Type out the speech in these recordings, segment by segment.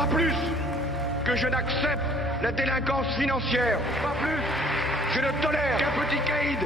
Pas plus que je n'accepte la délinquance financière. Pas plus. Je ne tolère qu'un petit caïd,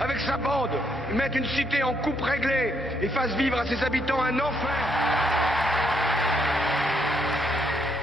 avec sa bande, mette une cité en coupe réglée et fasse vivre à ses habitants un enfer.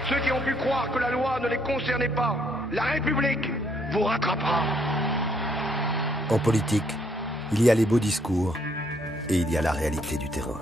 Ceux qui ont pu croire que la loi ne les concernait pas, la République vous rattrapera. En politique, il y a les beaux discours et il y a la réalité du terrain.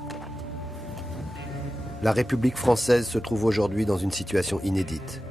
La République française se trouve aujourd'hui dans une situation inédite.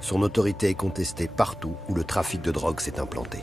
Son autorité est contestée partout où le trafic de drogue s'est implanté.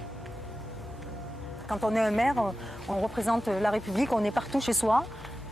Quand on est un maire, on représente la République, on est partout chez soi.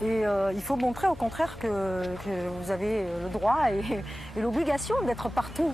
Et euh, il faut montrer au contraire que, que vous avez le droit et, et l'obligation d'être partout.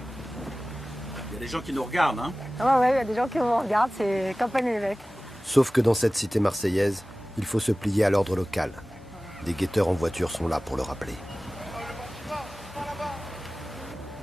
Il y a des gens qui nous regardent, hein Ah ouais, il y a des gens qui vous regardent, c'est campagne l'évêque. Sauf que dans cette cité marseillaise, il faut se plier à l'ordre local. Des guetteurs en voiture sont là pour le rappeler.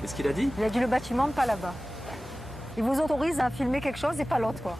Qu'est-ce qu'il a dit Il a dit le bâtiment, pas là-bas. Il vous autorise à filmer quelque chose et pas l'autre, quoi.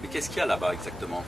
Mais qu'est-ce qu'il y a là-bas exactement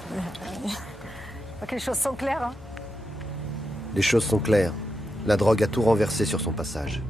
Les choses sont claires, hein. Les choses sont claires. La drogue a tout renversé sur son passage.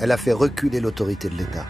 Elle a fait reculer l'autorité de l'État.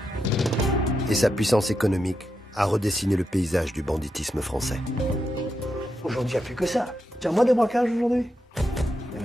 Et sa puissance économique a redessiné le paysage du banditisme français. Aujourd'hui, il n'y a plus que ça. Tiens, moi des braquages aujourd'hui.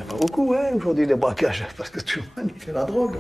Pas beaucoup, hein, aujourd'hui, des braquages, parce que tout le monde il fait la drogue.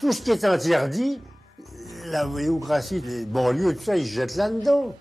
Tout ce qui est interdit, la démocratie, les banlieues, tout ça, ils se jettent là-dedans.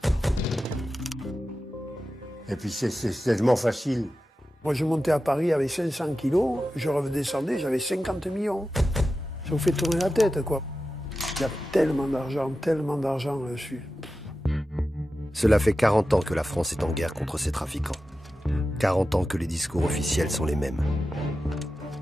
Et puis c'est- tellement facile. Moi, je montais à Paris avec 500 kilos, je redescendais, j'avais 50 millions. Ça vous fait tourner la tête, quoi. Il y a tellement d'argent, tellement d'argent dessus. Cela fait 40 ans que la France est en guerre contre ses trafiquants. 40 ans que les discours officiels sont les mêmes.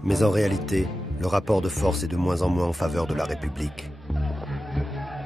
Mais en réalité, le rapport de force est de moins en moins en faveur de la République.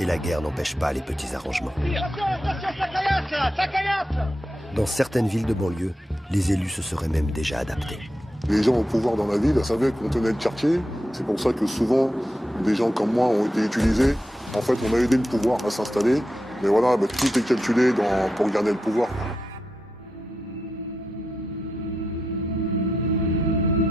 Et la guerre n'empêche pas les petits arrangements. Dans certaines villes de banlieue, les élus se seraient même déjà adaptés. Les gens au pouvoir dans la ville savaient qu'on tenait le quartier. C'est pour ça que souvent, des gens comme moi ont été utilisés. En fait, on a aidé le pouvoir à s'installer. Mais voilà, bah, tout est calculé pour garder le pouvoir.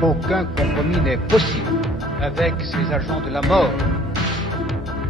Aucun compromis n'est possible avec ces agents de la mort.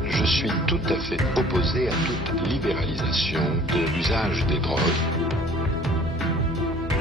Je suis tout à fait opposé à toute libéralisation de l'usage des drogues.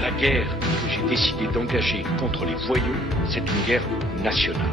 La guerre que j'ai décidé d'engager contre les voyous, c'est une guerre nationale.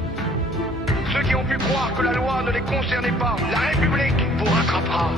Ceux qui ont pu croire que la loi ne les concernait pas, la République vous rattrapera.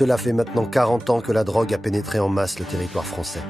Cela fait maintenant 40 ans que la drogue a pénétré en masse le territoire français.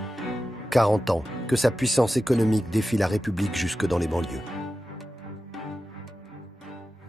40 ans que sa puissance économique défie la République jusque dans les banlieues.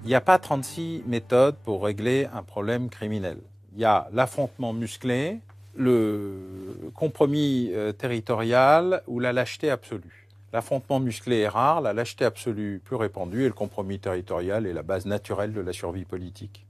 Il n'y a pas 36 méthodes pour régler un problème criminel. Il y a l'affrontement musclé, le compromis euh, territorial ou la lâcheté absolue. L'affrontement musclé est rare, la lâcheté absolue plus répandue et le compromis territorial est la base naturelle de la survie politique.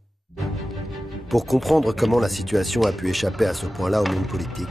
Pour comprendre comment la situation a pu échapper à ce point-là au monde politique,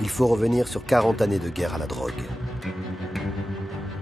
il faut revenir sur 40 années de guerre à la drogue.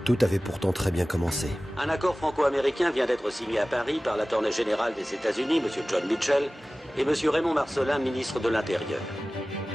Tout avait pourtant très bien commencé. Un accord franco-américain vient d'être signé à Paris par l'attorney général des États-Unis, M. John Mitchell, et M. Raymond Marcelin, ministre de l'Intérieur.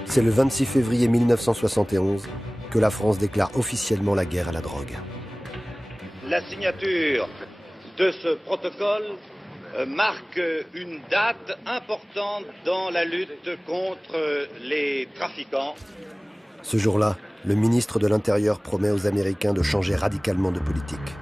C'est le 26 février 1971 que la France déclare officiellement la guerre à la drogue. La signature de ce protocole marque une date importante dans la lutte contre les trafiquants. Ce jour-là, le ministre de l'Intérieur promet aux Américains de changer radicalement de politique.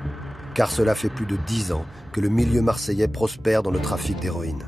Car cela fait plus de dix ans que le milieu marseillais prospère dans le trafic d'héroïne.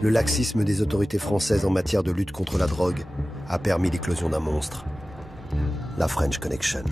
Le laxisme des autorités françaises en matière de lutte contre la drogue a permis l'éclosion d'un monstre, la French Connection.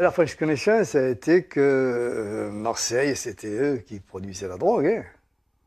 La French Connection, ça a été que euh, Marseille, c'était eux qui produisaient la drogue. hein.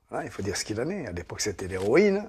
Voilà, il faut dire ce qu'il en est. À l'époque, c'était l'héroïne.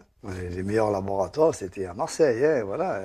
Les meilleurs laboratoires, c'était à Marseille. hein, voilà.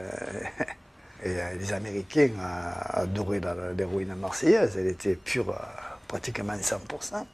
Et euh, les Américains adoraient l'héroïne marseillaise. Elle était pure, euh, pratiquement 100%.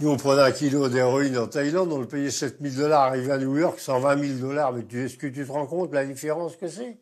Nous, on prenait un kilo d'héroïne en Thaïlande, on le payait 7000 dollars, arrivé à New York, 120 000 dollars. Mais tu, est-ce que tu te rends compte la différence que c'est?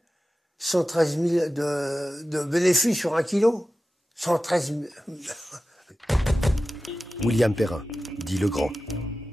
113 000 de, de bénéfices sur un kilo? 113 William Perrin, dit Le Grand,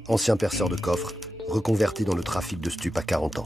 ancien perceur de coffres, reconverti dans le trafic de stupes à 40 ans.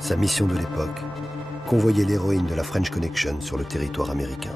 Sa mission de l'époque, convoyer l'héroïne de la French Connection sur le territoire américain.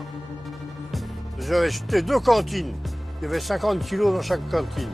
J'avais acheté deux cantines. Il y avait 50 kilos dans chaque cantine.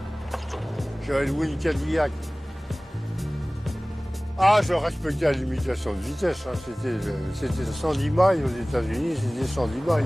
J'avais loué une Cadillac. Ah, je respectais la limitation de vitesse. hein. C'était, C'était 110 miles aux États-Unis, c'était 110 miles.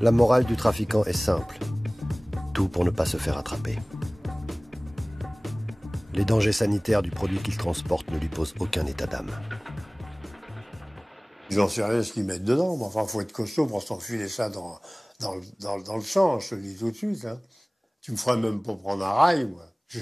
La morale du trafiquant est simple. Tout pour ne pas se faire attraper. Les dangers sanitaires du produit qu'il transporte ne lui posent aucun état d'âme. J'en sais rien ce qu'ils mettent dedans, mais enfin, faut être costaud pour s'enfiler ça dans, dans, le- dans le- dans le sang, je te le dis tout de suite. Hein. Tu me ferais même pas prendre un rail, moi. Je,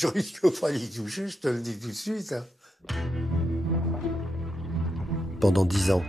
je risque pas d'y toucher, je te le dis tout de suite. Hein. Pendant dix ans,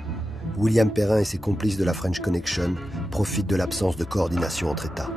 William Perrin et ses complices de la French Connection profitent de l'absence de coordination entre États.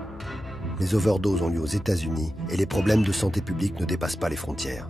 Les overdoses ont lieu aux États-Unis et les problèmes de santé publique ne dépassent pas les frontières.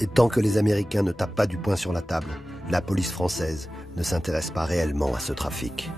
Et tant que les Américains ne tapent pas du poing sur la table, la police française ne s'intéresse pas réellement à ce trafic.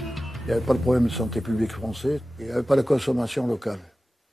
Il n'y avait pas de problème de santé publique français. Il n'y avait pas de consommation locale.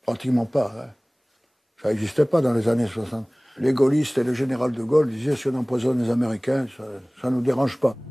Pratiquement pas. hein. Ça n'existait pas dans les années 60. Les gaullistes et le général de Gaulle disaient si on empoisonne les Américains, ça ne nous dérange pas.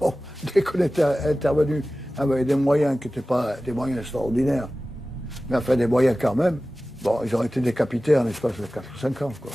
Bon, dès qu'on était intervenu avec des moyens qui n'étaient pas des moyens extraordinaires, mais enfin des moyens quand même, bon, ils ont été décapités en l'espace de 4 ou 5 ans. Quoi.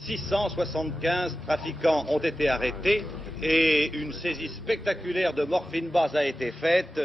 675 trafiquants ont été arrêtés et une saisie spectaculaire de morphine base a été faite.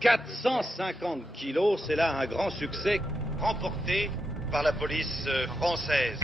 450 kilos, c'est là un grand succès remporté par la police euh, française.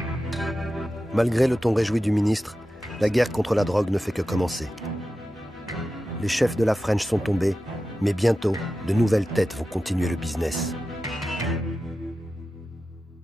Malgré le ton réjoui du ministre, la guerre contre la drogue ne fait que commencer. Les chefs de la French sont tombés, mais bientôt, de nouvelles têtes vont continuer le business.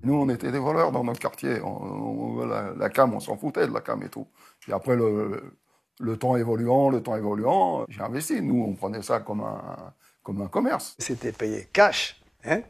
Nous, on était des voleurs dans notre quartier. On- on- la, la cam, on s'en foutait de la cam et tout. Puis après, le, le temps évoluant, le temps évoluant, j'ai investi. Nous, on prenait ça comme un, comme un commerce. C'était payé cash, hein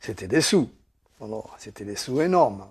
C'était des sous. Alors, c'était des sous énormes.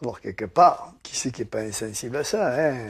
Alors, quelque part, qui c'est qui n'est pas insensible à ça hein?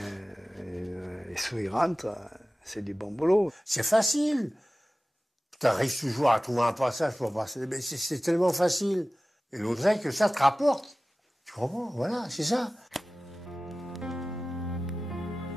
Euh, Les sous, ils rentrent, c'est du bon boulot. C'est facile. Tu arrives toujours à trouver un passage pour passer. Mais c'est- c'est tellement facile. Et l'autre est que ça te rapporte. Tu comprends? Voilà, c'est ça.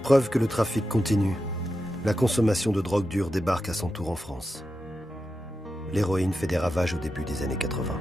Preuve que le trafic continue. La consommation de drogue dure débarque à son tour en France. L'héroïne fait des ravages au début des années 80.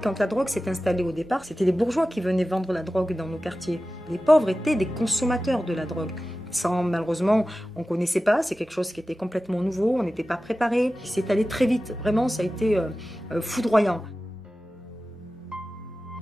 Quand la drogue s'est installée au départ, c'était les bourgeois qui venaient vendre la drogue dans nos quartiers. Les pauvres étaient des consommateurs de la drogue. Sans, malheureusement, on ne connaissait pas, c'est quelque chose qui était complètement nouveau, on n'était pas préparé. C'est allé très vite, vraiment, ça a été euh, euh, foudroyant.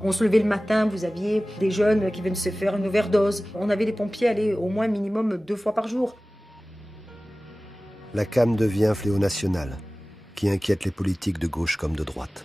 On se levait le matin, vous aviez des jeunes qui venaient se faire une overdose. On avait les pompiers aller au moins minimum deux fois par jour. La CAM devient un fléau national qui inquiète les politiques de gauche comme de droite.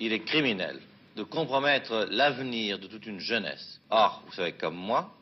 Il est criminel de compromettre l'avenir de toute une jeunesse. Or, vous savez comme moi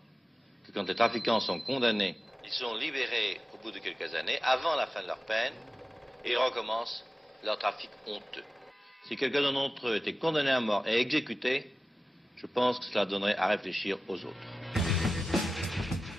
que quand les trafiquants sont condamnés, ils sont libérés au bout de quelques années, avant la fin de leur peine, et recommencent leur trafic honteux. Si quelqu'un d'entre eux était condamné à mort et exécuté, je pense que cela donnerait à réfléchir aux autres.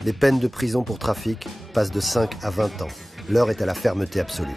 Les peines de prison pour trafic passent de 5 à 20 ans. L'heure est à la fermeté absolue.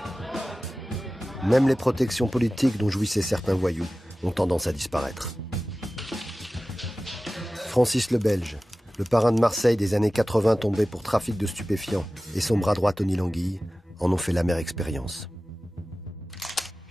Même les protections politiques dont jouissaient certains voyous ont tendance à disparaître. Francis le Belge, le parrain de Marseille des années 80 tombé pour trafic de stupéfiants, et son bras droit Tony Languille en ont fait l'amère expérience.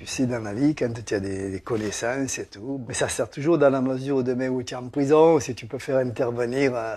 Sais, dans la vie, quand tu as des, connaissances et tout, mais ça sert toujours dans la mesure où demain où tu es en prison, si tu peux faire intervenir euh,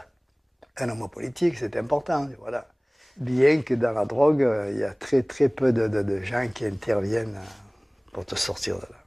un homme politique, c'est important. Voilà. Bien que dans la drogue, euh, il y a très très peu de, gens qui interviennent euh, pour te sortir de là.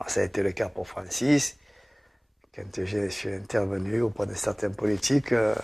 Bon, ça a été le cas pour Francis. Quand je suis intervenu auprès de certains politiques, euh,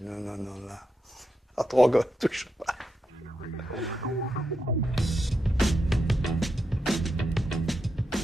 non, non, non, là, la drogue, ne touche pas.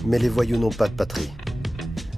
Mais les voyous n'ont pas de patrie.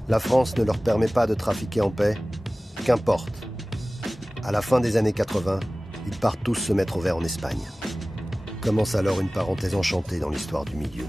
La France ne leur permet pas de trafiquer en paix. Qu'importe. À la fin des années 80, ils partent tous se mettre au vert en Espagne. Commence alors une parenthèse enchantée dans l'histoire du milieu.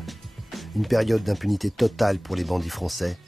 Une période d'impunité totale pour les bandits français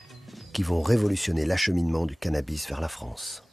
qui vont révolutionner l'acheminement du cannabis vers la France.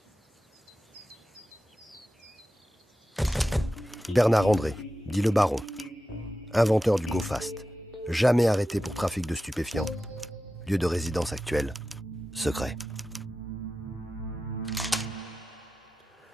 Bernard André, dit le baron, inventeur du Go Fast, jamais arrêté pour trafic de stupéfiants, lieu de résidence actuel, secret.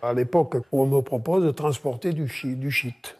À l'époque, on me propose de transporter du shit.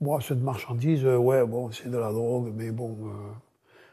Moi, cette marchandise, euh, ouais, bon, c'est de la drogue, mais bon, euh,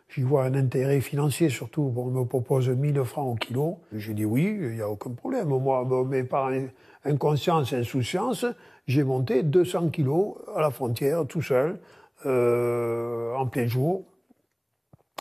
j'y vois un intérêt financier surtout. On me propose 1000 francs au kilo. J'ai dit oui, il n'y a aucun problème. Moi, mais par inconscience, insouciance, j'ai monté 200 kilos à la frontière tout seul, euh, en plein jour,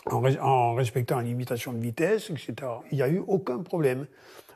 en, respectant une limitation de vitesse, etc. Il n'y a eu aucun problème.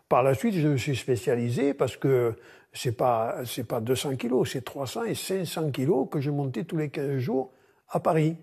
Par la suite, je me suis spécialisé parce que c'est pas, pas 200 kilos, c'est 300 et 500 kilos que je montais tous les 15 jours à Paris.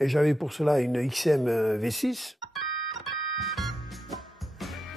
Et j'avais pour cela une XM V6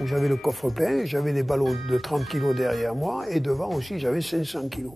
où j'avais le coffre plein, j'avais des ballots de 30 kilos derrière moi et devant aussi j'avais 500 kilos.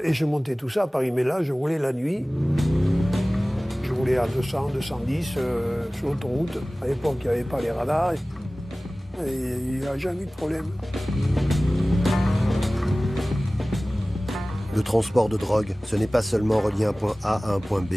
Et je montais tout ça à Paris. Mais là, je roulais la nuit. Je roulais à 200, 210 euh, sur l'autoroute. À l'époque, il n'y avait pas les radars. Il n'y a jamais eu de problème. Le transport de drogue, ce n'est pas seulement relier un point A à un point B.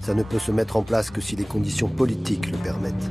Ça ne peut se mettre en place que si les conditions politiques le permettent.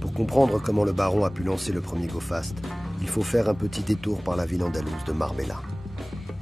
Pour comprendre comment le baron a pu lancer le premier Go Fast, il faut faire un petit détour par la ville andalouse de Marbella.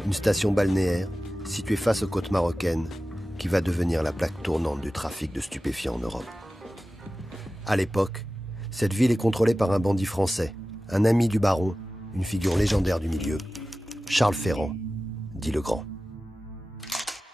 Une station balnéaire située face aux côtes marocaines qui va devenir la plaque tournante du trafic de stupéfiants en Europe. À l'époque, cette ville est contrôlée par un bandit français, un ami du baron, une figure légendaire du milieu, Charles Ferrand, dit le Grand.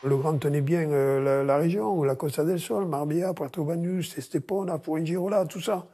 Le Grand tenait bien euh, la, région, la Costa del Sol, Marbella, Puerto Banús, Estepona, Fuengirola, tout ça.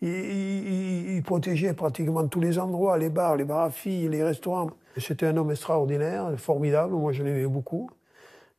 Il, protégeait pratiquement tous les endroits, les bars, les bars les restaurants. C'était un homme extraordinaire, formidable, moi je l'aimais beaucoup.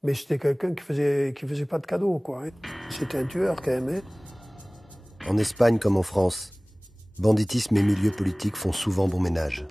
Mais c'était quelqu'un qui faisait, faisait pas de cadeaux, quoi. C'était un tueur quand même. Hein. En Espagne comme en France, banditisme et milieux politiques font souvent bon ménage.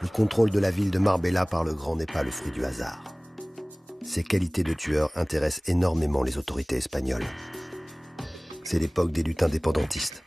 Le contrôle de la ville de Marbella par le Grand n'est pas le fruit du hasard. Ses qualités de tueur intéressent énormément les autorités espagnoles. C'est l'époque des luttes indépendantistes.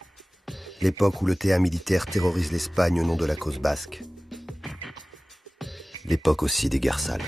L'époque où le théâtre militaire terrorise l'Espagne au nom de la cause basque. L'époque aussi des guerres sales.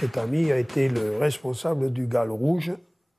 Cet ami a été le responsable du Gal Rouge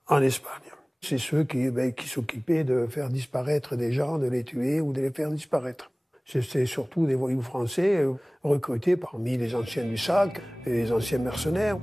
en Espagne. C'est ceux qui, ben, qui s'occupaient de faire disparaître des gens, de les tuer ou de les faire disparaître. C'était surtout des voyous français euh, recrutés parmi les anciens du SAC et les anciens mercenaires.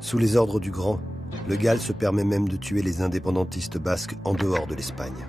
Sous les ordres du Grand, le GAL se permet même de tuer les indépendantistes basques en dehors de l'Espagne.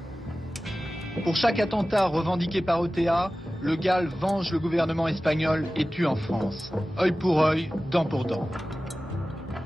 Pour chaque attentat revendiqué par ETA, le GAL venge le gouvernement espagnol et tue en France. Œil pour œil, dent pour dent.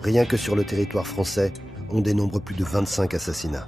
Rien que sur le territoire français, on dénombre plus de 25 assassinats.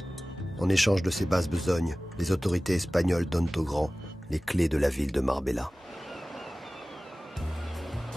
En échange de ces basses besognes, les autorités espagnoles donnent au grand les clés de la ville de Marbella.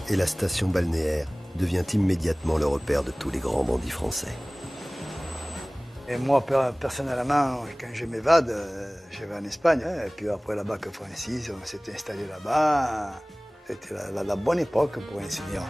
Et la station balnéaire devient immédiatement le repère de tous les grands bandits français. Et moi, personnellement, quand je m'évade, euh, je vais en Espagne. Hein, et puis après là-bas que Francis, on s'est installé là-bas. C'était la, bonne époque pour ainsi dire.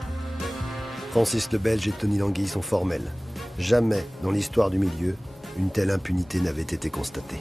Francis le Belge et Tony Languille sont formels. Jamais dans l'histoire du milieu, une telle impunité n'avait été constatée.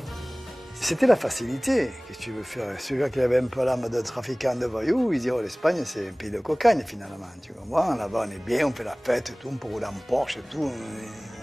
C'était la facilité. Qu'est-ce que tu veux faire? Celui qui avait un peu l'âme de trafiquant de voyous, il dit oh, l'Espagne, c'est un pays de cocagne finalement. Tu là-bas, on est bien, on fait la fête, tout, on peut rouler en Porsche, tout,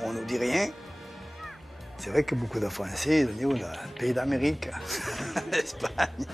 on ne nous dit rien. C'est vrai que beaucoup de Français, ils le pays d'Amérique, l'Espagne.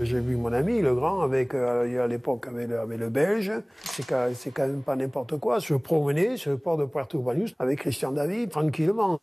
J'ai vu mon ami, le grand, avec, euh, à l'époque avec le, Belge. C'est quand, même pas n'importe quoi. Je promenais sur le port de Puerto Banús avec Christian David, tranquillement.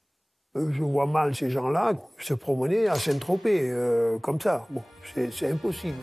Euh, je vois mal ces gens-là se promener à Saint-Tropez, euh, comme ça. Bon, c'est impossible.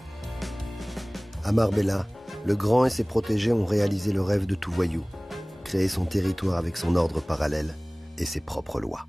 À Marbella, le grand et ses protégés ont réalisé le rêve de tout voyou. Créer son territoire avec son ordre parallèle et ses propres lois.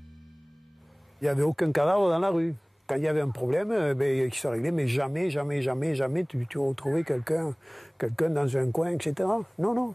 Il n'y avait aucun cadavre dans la rue. Quand il y avait un problème, euh, ben, qui se réglait, mais jamais, jamais, jamais, jamais tu, tu retrouvais quelqu'un quelqu'un dans un coin, etc. Non, non.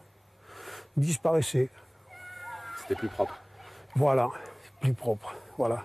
Il disparaissait. C'était plus propre. Voilà, plus propre. Voilà.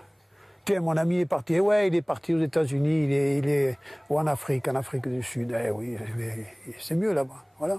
Tiens, mon ami est parti. Ouais, il est parti aux États-Unis, il est, il est ou en Afrique, en Afrique du Sud. Eh oui, c'est mieux là-bas. Voilà.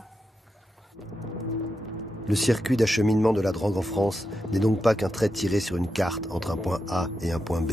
Le circuit d'acheminement de la drogue en France n'est donc pas qu'un trait tiré sur une carte entre un point A et un point B.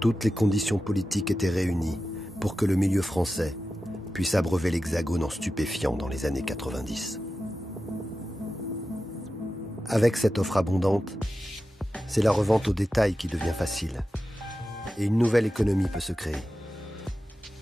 Toutes les conditions politiques étaient réunies pour que le milieu français puisse abreuver l'hexagone en stupéfiant dans les années 90. Avec cette offre abondante, c'est la revente au détail qui devient facile. Et une nouvelle économie peut se créer.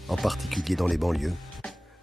En particulier dans les banlieues,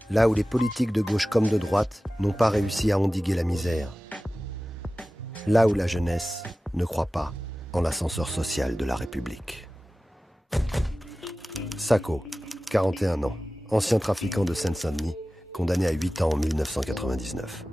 là où les politiques de gauche comme de droite n'ont pas réussi à endiguer la misère. Là où la jeunesse ne croit pas en l'ascenseur social de la République. Sacco, 41 ans, ancien trafiquant de Seine-Saint-Denis, condamné à 8 ans en 1999.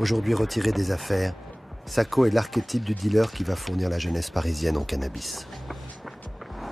Aujourd'hui retiré des affaires, Sacco est l'archétype du dealer qui va fournir la jeunesse parisienne en cannabis.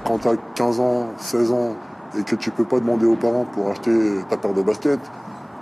Quand tu as 15 ans, 16 ans et que tu peux pas demander aux parents pour acheter ta paire de baskets,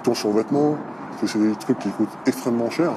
ton survêtement, que c'est des trucs qui coûtent extrêmement cher,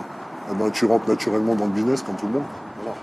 eh ben, tu rentres naturellement dans le business comme tout le monde. Voilà.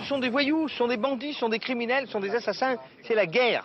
Ce sont des voyous, ce sont des bandits, ce sont des criminels, ce sont des assassins. C'est la guerre.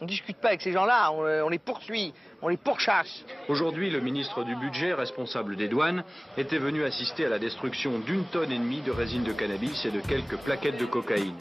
On ne discute pas avec ces gens-là, on, on les poursuit, on les pourchasse. Aujourd'hui, le ministre du Budget, responsable des douanes, était venu assister à la destruction d'une tonne et demie de résine de cannabis et de quelques plaquettes de cocaïne.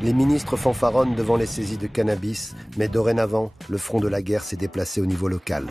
Les ministres fanfaronnent devant les saisies de cannabis, mais dorénavant, le front de la guerre s'est déplacé au niveau local.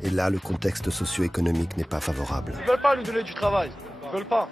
Et là, le contexte socio-économique n'est pas favorable. Ils veulent pas nous donner du travail. Ils veulent pas.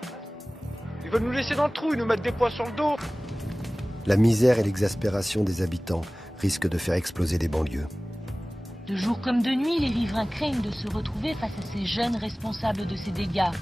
Ils veulent nous laisser dans le trou, ils nous mettent des poids sur le dos. La misère et l'exaspération des habitants risquent de faire exploser les banlieues. De jour comme de nuit, les riverains craignent de se retrouver face à ces jeunes responsables de ces dégâts.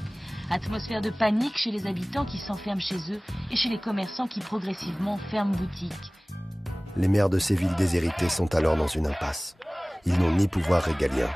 Atmosphère de panique chez les habitants qui s'enferment chez eux et chez les commerçants qui progressivement ferment boutique. Les maires de ces villes déshéritées sont alors dans une impasse. Ils n'ont ni pouvoir régalien,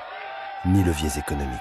ni leviers économiques.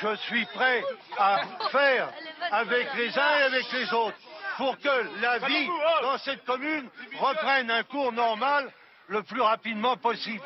Je suis prêt à faire avec les uns et avec les autres pour que la vie dans cette commune reprenne un cours normal le plus rapidement possible.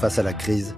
Face à la crise,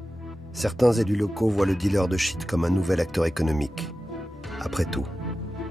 certains élus locaux voient le dealer de shit comme un nouvel acteur économique. Après tout,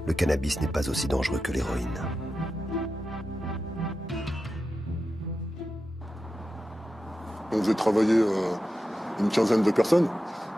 le cannabis n'est pas aussi dangereux que l'héroïne. On faisait travailler euh, une quinzaine de personnes.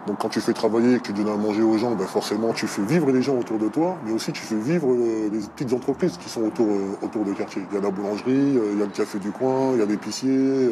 Donc quand tu fais travailler et que tu donnes à manger aux gens, ben forcément tu fais vivre les gens autour de toi, mais aussi tu fais vivre euh, les petites entreprises qui sont autour, euh, autour de quartier. Il y a la boulangerie, euh, il y a le café du coin, il y a l'épicier,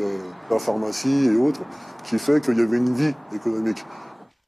la pharmacie et autres, qui fait qu'il y avait une vie économique.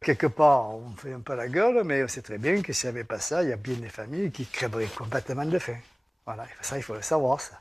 Quelque part, on fait un peu la gueule, mais on sait très bien que s'il n'y avait pas ça, il y a bien des familles qui crèveraient complètement de faim. Voilà, ça, il faut le savoir, ça.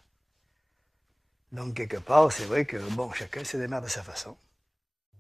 Donc, quelque part, c'est vrai que, bon, chacun se démerde de sa façon.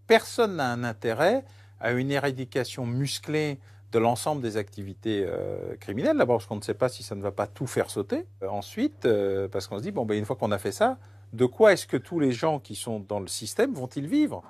Personne n'a un intérêt à une éradication musclée de l'ensemble des activités euh, criminelles. D'abord, parce qu'on ne sait pas si ça ne va pas tout faire sauter. Euh, ensuite, euh, parce qu'on se dit, bon, ben, une fois qu'on a fait ça, de quoi est-ce que tous les gens qui sont dans le système vont-ils vivre?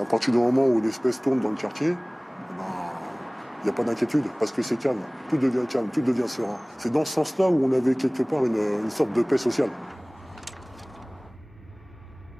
À partir du moment où l'espèce tourne dans le quartier, eh ben, il n'y a pas d'inquiétude, parce que c'est calme. Tout devient calme, tout devient serein. C'est dans ce sens-là où on avait quelque part une, sorte de paix sociale.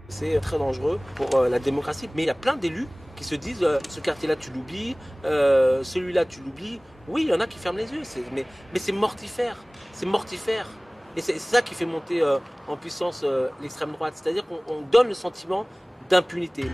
C'est très dangereux pour euh, la démocratie. Mais il y a plein d'élus qui se disent euh, ce quartier-là, tu l'oublies, euh, celui-là, tu l'oublies. Oui, il y en a qui ferment les yeux, mais, c'est mortifère. C'est mortifère. Et c'est ça qui fait monter en puissance l'extrême droite. C'est-à-dire qu'on on donne le sentiment d'impunité.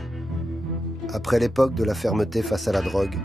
Après l'époque de la fermeté face à la drogue,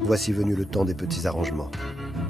voici venu le temps des petits arrangements.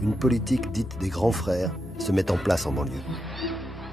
Une politique dite des grands frères se met en place en banlieue.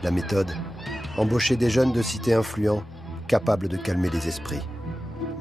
La méthode Embaucher des jeunes de cités influents, capables de calmer les esprits,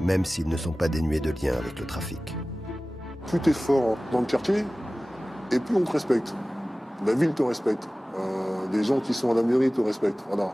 même s'ils ne sont pas dénués de liens avec le trafic. Plus tu es fort dans le quartier, et plus on te respecte. La ville te respecte. Euh, les gens qui sont à la mairie te respectent. Voilà.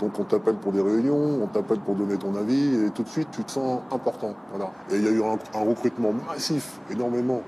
Donc on t'appelle pour des réunions, on t'appelle pour donner ton avis, et tout de suite tu te sens important. Voilà. Et il y a eu un, recrutement massif, énormément,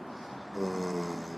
euh,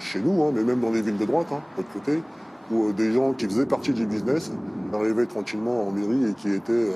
chez nous, hein, mais même dans les villes de droite, hein, de l'autre côté, où euh, des gens qui faisaient partie du business arrivaient tranquillement en mairie et qui étaient, euh,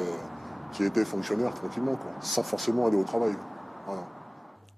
qui étaient fonctionnaires tranquillement, sans forcément aller au travail.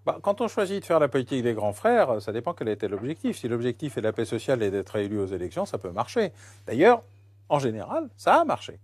Bah, quand on choisit de faire la politique des grands frères, ça dépend quel était l'objectif. Si l'objectif est la paix sociale et d'être élu aux élections, ça peut marcher. D'ailleurs, en général, ça a marché.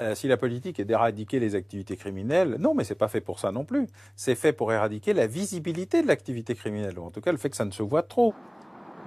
Euh, si la politique est d'éradiquer les activités criminelles, non, mais c'est pas fait pour ça non plus. C'est fait pour éradiquer la visibilité de l'activité criminelle, ou en tout cas le fait que ça ne se voit trop.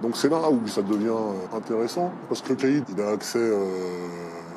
Donc c'est là où ça devient euh, intéressant, parce que le caïd, il a accès euh,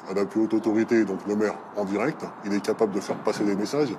à la plus haute autorité, donc le maire, en direct. Il est capable de faire passer des messages,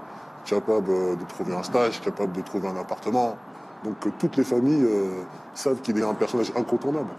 capable euh, de trouver un stage, capable de trouver un appartement. Donc euh, toutes les familles euh, savent qu'il est un personnage incontournable.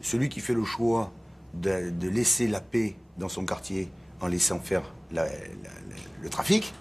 Celui qui fait le choix de, laisser la paix dans son quartier en laissant faire le trafic,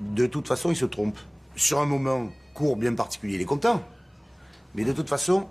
de toute façon, il se trompe. Sur un moment court bien particulier, il est content. Mais de toute façon,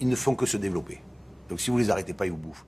ils ne font que se développer. Donc si vous les arrêtez pas, ils vous bouffent.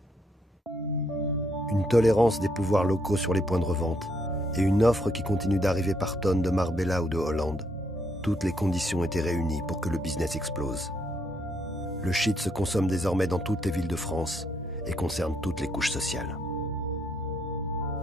Une tolérance des pouvoirs locaux sur les points de revente et une offre qui continue d'arriver par tonnes de Marbella ou de Hollande. Toutes les conditions étaient réunies pour que le business explose. Le shit se consomme désormais dans toutes les villes de France et concerne toutes les couches sociales.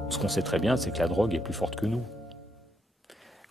Ce qu'on sait très bien, c'est que la drogue est plus forte que nous.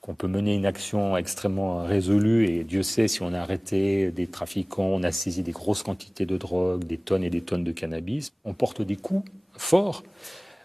Qu'on peut mener une action extrêmement résolue, et Dieu sait si on a arrêté des trafiquants, on a saisi des grosses quantités de drogue, des tonnes et des tonnes de cannabis. On porte des coups forts,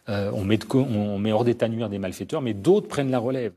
euh, on, met de on met hors d'état nuire des malfaiteurs, mais d'autres prennent la relève.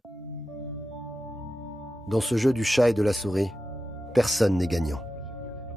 Dans ce jeu du chat et de la souris, personne n'est gagnant.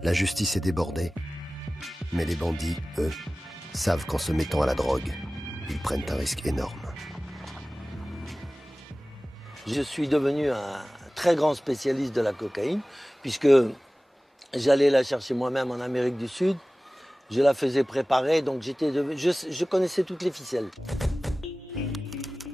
La justice est débordée, mais les bandits, eux, savent qu'en se mettant à la drogue, ils prennent un risque énorme. Je suis devenu un très grand spécialiste de la cocaïne, puisque j'allais la chercher moi-même en Amérique du Sud. Je la faisais préparer, donc j'étais devenu- je, je connaissais toutes les ficelles.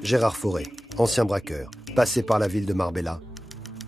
Gérard Fauré, ancien braqueur, passé par la ville de Marbella,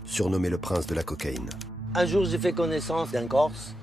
surnommé le prince de la cocaïne. Un jour, j'ai fait connaissance d'un Corse.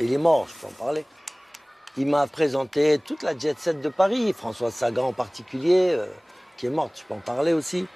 Il est mort, je peux en parler. Il m'a présenté toute la jet set de Paris, Françoise Sagan en particulier, euh, qui est morte, je peux en parler aussi.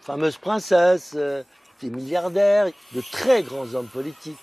Fameuse princesse, euh, des milliardaires, de très grands hommes politiques.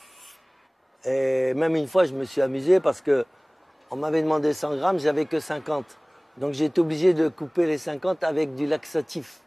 Et même une fois, je me suis amusé parce que on m'avait demandé 100 grammes, j'avais que 50. Donc j'ai été obligé de couper les 50 avec du laxatif.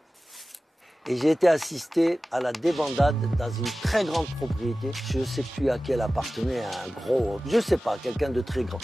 Et j'ai été assisté à la débandade dans une très grande propriété. Je ne sais plus à quel appartenait un gros, je ne sais pas, quelqu'un de très grand.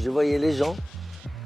Je voyais les gens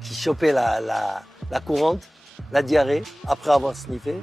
qui chopaient la, la, courante, la diarrhée, après avoir sniffé.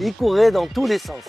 Ils couraient dans tous les sens,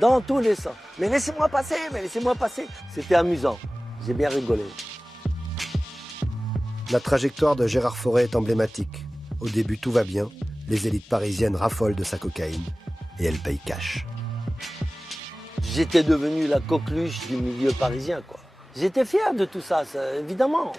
dans tous les sens. Mais laissez-moi passer, mais laissez-moi passer. C'était amusant. J'ai bien rigolé. La trajectoire de Gérard Fauré est emblématique. Au début, tout va bien, les élites parisiennes raffolent de sa cocaïne et elles payent cash. J'étais devenu la coqueluche du milieu parisien, quoi. J'étais fier de tout ça, évidemment.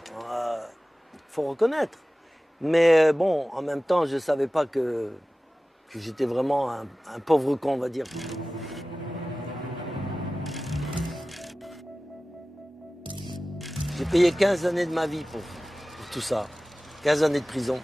Il faut reconnaître. Mais bon, en même temps, je ne savais pas que, j'étais vraiment un, pauvre con, on va dire. J'ai payé 15 années de ma vie pour, pour tout ça. 15 années de prison.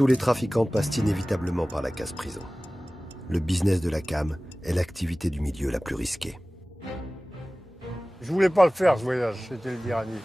Tous les trafiquants passent inévitablement par la case prison. Le business de la cam est l'activité du milieu la plus risquée. Je voulais pas le faire ce voyage, c'était le dernier.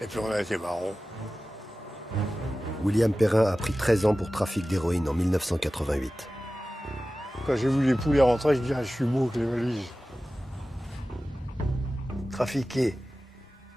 Et puis on a été marrons. William Perrin a pris 13 ans pour trafic d'héroïne en 1988. Quand j'ai vu les poulets rentrer, je dis ah, je suis beau avec les valises. Trafiquer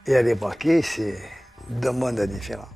et aller braquer, c'est deux mondes différents.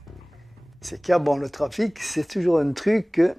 C'est qu'il le trafic, c'est toujours un truc que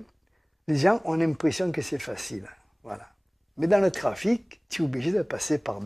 les gens ont l'impression que c'est facile. Voilà. Mais dans le trafic, tu es obligé de passer par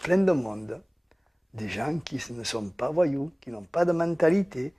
plein de monde. Des gens qui ne sont pas voyous, qui n'ont pas de mentalité.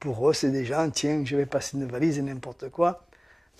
Pour eux, c'est des gens, tiens, je vais passer une valise et n'importe quoi.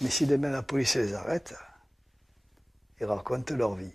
Mais si demain la police les arrête, ils racontent leur vie.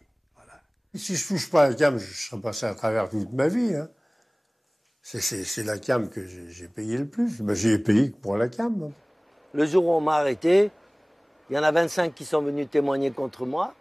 Si je touche pas à la je serais passé à travers toute ma vie. hein. C'est- la cam que j'ai j'ai payé le plus. Ben, J'y ai payé pour la cam. Le jour où on m'a arrêté, il y en a 25 qui sont venus témoigner contre moi,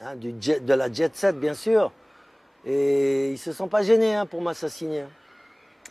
hein, de la jet set bien sûr. Et ils ne se sont pas gênés hein, pour m'assassiner.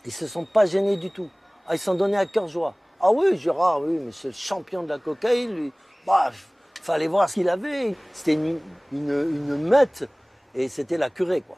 Ils ne se sont pas gênés du tout. Ah, ils sont donnés à cœur joie. Ah oui, Gérard, oui, mais c'est le champion de la cocaïne, lui. Bah, fallait voir ce qu'il avait. C'était une, une, une mette et c'était la curée, quoi.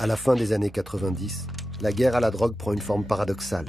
À la fin des années 90, la guerre à la drogue prend une forme paradoxale.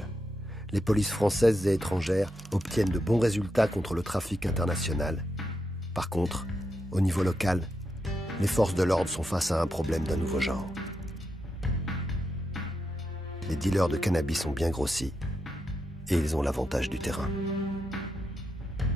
Les polices françaises et étrangères obtiennent de bons résultats contre le trafic international. Par contre, au niveau local, les forces de l'ordre sont face à un problème d'un nouveau genre. Les dealers de cannabis ont bien grossi et ils ont l'avantage du terrain.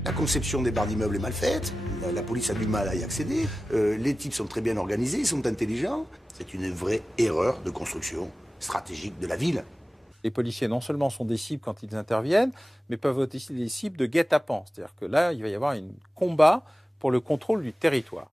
La conception des barres d'immeubles est mal faite, la, la police a du mal à y accéder, euh, les types sont très bien organisés, ils sont intelligents. C'est une vraie erreur de construction stratégique de la ville. Les policiers, non seulement sont des cibles quand ils interviennent, mais peuvent être aussi des cibles de guet-apens. C'est-à-dire que là, il va y avoir un combat pour le contrôle du territoire.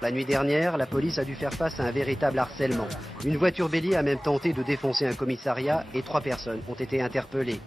La nuit dernière, la police a dû faire face à un véritable harcèlement. Une voiture bélier a même tenté de défoncer un commissariat et trois personnes ont été interpellées.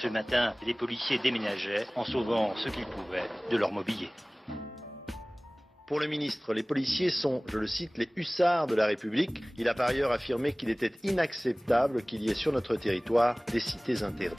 Ce matin, les policiers déménageaient en sauvant ce qu'ils pouvaient de leur mobilier. Pour le ministre, les policiers sont, je le cite, les hussards de la République. Il a par ailleurs affirmé qu'il était inacceptable qu'il y ait sur notre territoire des cités interdites.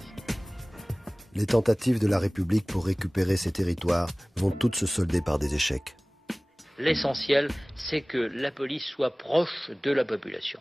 Les tentatives de la République pour récupérer ces territoires vont toutes se solder par des échecs. L'essentiel, c'est que la police soit proche de la population.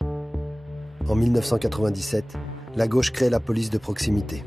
En 1997, la gauche crée la police de proximité.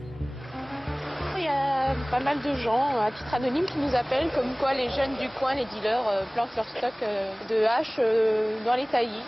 Pas mal de gens à titre anonyme qui nous appellent comme quoi les jeunes du coin, les dealers, euh, planquent leur stock euh, de haches euh, dans les taillis.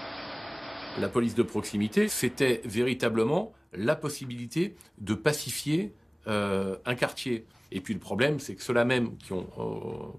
La police de proximité, c'était véritablement la possibilité de pacifier un quartier. Et puis le problème, c'est que ceux-là même qui ont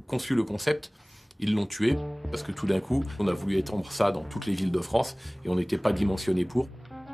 conçu le concept ils l'ont tué parce que tout d'un coup, on a voulu étendre ça dans toutes les villes de France et on n'était pas dimensionné pour.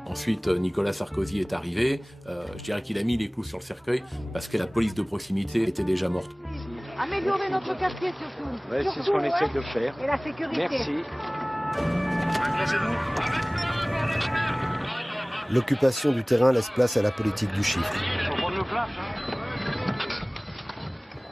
Ensuite, euh, Nicolas Sarkozy est arrivé. Euh, je dirais qu'il a mis les clous sur le cercueil parce que la police de proximité était déjà morte. Améliorer notre quartier surtout. Ouais, c'est ce qu'on essaie de faire. Et la sécurité. Merci. L'occupation du terrain laisse place à la politique du chiffre.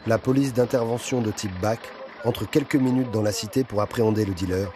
La police d'intervention de type BAC entre quelques minutes dans la cité pour appréhender le dealer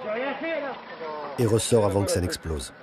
et ressort avant que ça n'explose.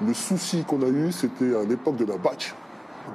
Le souci qu'on a eu, c'était à l'époque de la batch.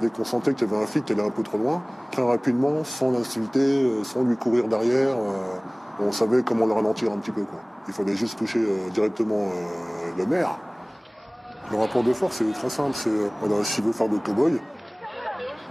Dès qu'on sentait qu'il y avait un flic qui allait un peu trop loin, très rapidement, sans l'insulter, euh, sans lui courir derrière, euh, on savait comment le ralentir un petit peu. Il fallait juste toucher euh, directement le maire. Le rapport de force, c'est très simple. C'est, s'il veut faire de cow-boy,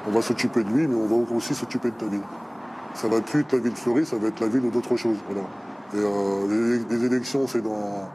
on va s'occuper de lui, mais on va aussi s'occuper de ta ville. Ça va plus être ville fleurie, ça va être la ville d'autre chose. Voilà. Et les, élections, c'est dans,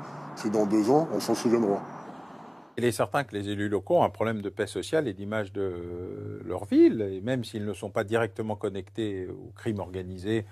dans deux ans, on s'en souviendra. Il est certain que les élus locaux ont un problème de paix sociale et d'image de leur ville, et même s'ils ne sont pas directement connectés au crime organisé,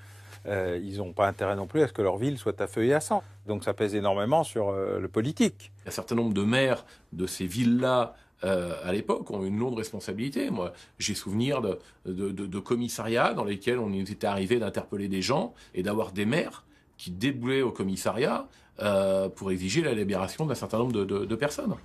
euh, ils n'ont pas intérêt non plus à ce que leur ville soit à feu et à sang. Donc ça pèse énormément sur euh, le politique. Un certain nombre de maires de ces villes-là euh, à l'époque, ont une lourde responsabilité. Moi, j'ai souvenir de, commissariats dans lesquels on était arrivé d'interpeller des gens et d'avoir des maires qui déboulaient au commissariat euh, pour exiger la libération d'un certain nombre de, personnes.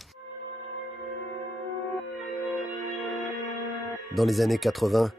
Dans les années 80,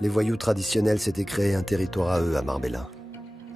les voyous traditionnels s'étaient créé un territoire à eux à Marbella.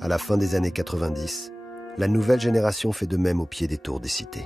À la fin des années 90, la nouvelle génération fait de même au pied des tours des cités.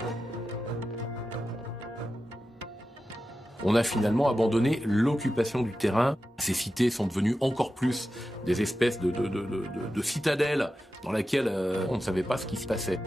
On a finalement abandonné l'occupation du terrain. Ces cités sont devenues encore plus des espèces de, citadelles dans lesquelles euh, on ne savait pas ce qui se passait.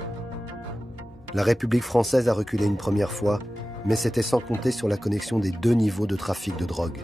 La République française a reculé une première fois, mais c'était sans compter sur la connexion des deux niveaux de trafic de drogue,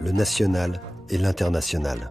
le national et l'international.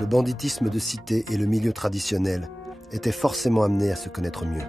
Le banditisme de cité et le milieu traditionnel étaient forcément amenés à se connaître mieux,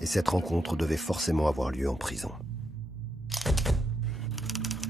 et cette rencontre devait forcément avoir lieu en prison.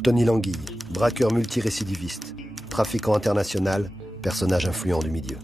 Tony Languille, braqueur multirécidiviste, trafiquant international, personnage influent du milieu.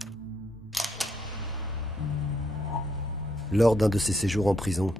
Lors d'un de ses séjours en prison,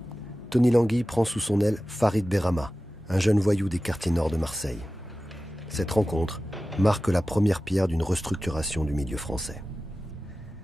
Tony Languille prend sous son aile Farid Berama, un jeune voyou des quartiers nord de Marseille. Cette rencontre marque la première pierre d'une restructuration du milieu français.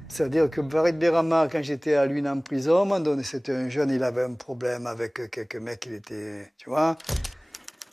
C'est-à-dire que Farid Berama, quand j'étais à lui en prison, c'était un jeune, il avait un problème avec quelques mecs, il était, tu vois,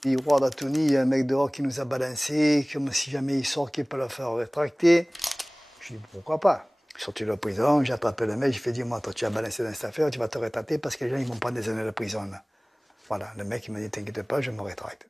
dit, roi Tony, il y a un mec dehors qui nous a balancé, comme si jamais il sort, qu'il peut le faire rétracter. Je dis, pourquoi pas? Je suis sorti de la prison, j'ai attrapé le mec, j'ai fait, dis-moi, toi, tu as balancé dans cette affaire, tu vas te rétracter parce que les gens, ils vont prendre des années de prison. Voilà, le mec, il m'a dit, t'inquiète pas, je me rétracte.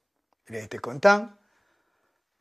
Il a été content.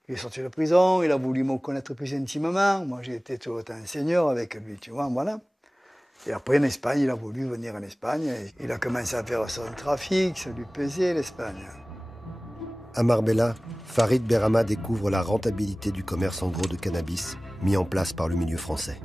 Il est sorti de prison, il a voulu me connaître plus intimement. Moi, été tout autant seigneur avec lui, tu vois, voilà. Et après, en Espagne, il a voulu venir en Espagne. Il a commencé à faire son trafic, ça lui pesait, l'Espagne. À Marbella, Farid Berama découvre la rentabilité du commerce en gros de cannabis mis en place par le milieu français.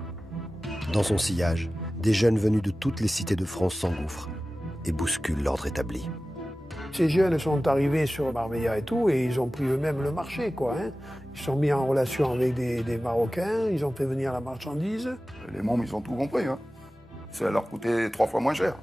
Dans son sillage, des jeunes venus de toutes les cités de France s'engouffrent et bousculent l'ordre établi. Ces jeunes sont arrivés sur Marbella et tout, et ils ont pris eux-mêmes le marché, quoi. Hein. Ils sont mis en relation avec des, Marocains, ils ont fait venir la marchandise. Les membres, ils ont tout compris. Hein. Ça leur coûtait trois fois moins cher.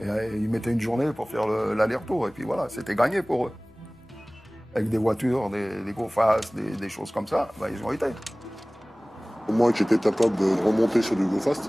Et, euh, ils mettaient une journée pour faire le- l'aller-retour. Et puis voilà, c'était gagné pour eux. Avec des voitures, des, des go fast, des, des choses comme ça, bah, ils ont été. Moi qui étais capable de remonter sur du go fast,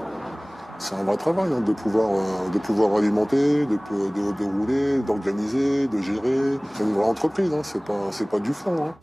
c'est un vrai travail hein, de, pouvoir, euh, de pouvoir alimenter, de, pe- de, de rouler, d'organiser, de gérer. C'est une vraie entreprise, hein, c'est pas, c'est pas du flanc. hein.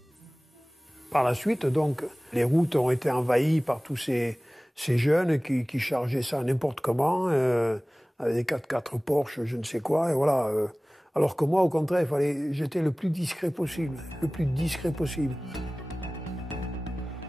Par la suite, donc, les routes ont été envahies par tous ces, ces jeunes qui, qui chargeaient ça n'importe comment, euh, avec des 4x4 Porsche, je ne sais quoi, et voilà. euh. alors que moi, au contraire, il fallait, j'étais le plus discret possible, le plus discret possible.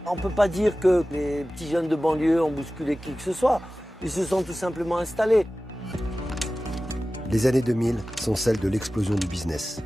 On ne peut pas dire que les petits jeunes de banlieue ont bousculé qui que ce soit. Ils se sont tout simplement installés. Les années 2000 sont celles de l'explosion du business.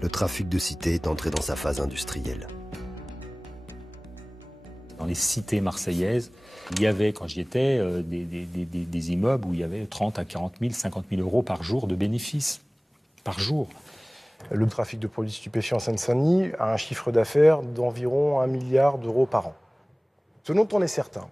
Le trafic de cité est entré dans sa phase industrielle. Dans les cités marseillaises, il y avait, quand j'y étais, euh, des, des- des- des- des immeubles où il y avait 30 à 40 000, 50 000 euros par jour de bénéfices. Par jour. Le trafic de produits stupéfiants en Seine-Saint-Denis a un chiffre d'affaires d'environ 1 milliard d'euros par an. Ce dont on est certain,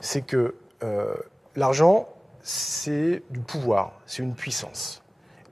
c'est que euh, l'argent, c'est du pouvoir, c'est une puissance.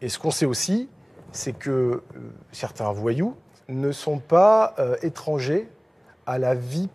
Et ce qu'on sait aussi, c'est que euh, certains voyous ne sont pas euh, étrangers à la vie,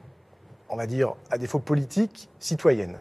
on va dire, à défaut politique, citoyenne.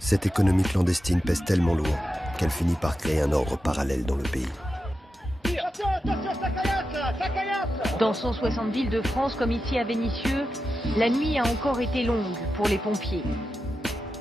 Cette économie clandestine pèse tellement lourd qu'elle finit par créer un ordre parallèle dans le pays. Dans 160 villes de France, comme ici à Vénissieux, la nuit a encore été longue pour les pompiers.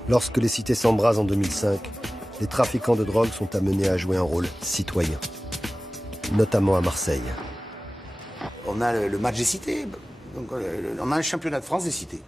Lorsque les cités s'embrasent en 2005, les trafiquants de drogue sont amenés à jouer un rôle citoyen, notamment à Marseille. On a le, match des cités. Donc, euh, on a un championnat de France des cités.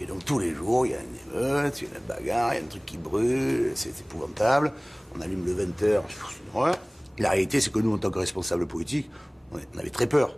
Et donc tous les jours, il y a une émeute, il y a une bagarre, il y a un truc qui brûle, c'est épouvantable. On allume le 20h, c'est une horreur. La réalité, c'est que nous, en tant que responsables politiques, on avait très peur.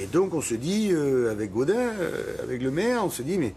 Et donc on se dit, euh, avec Gaudin, euh, avec le maire, on se dit, mais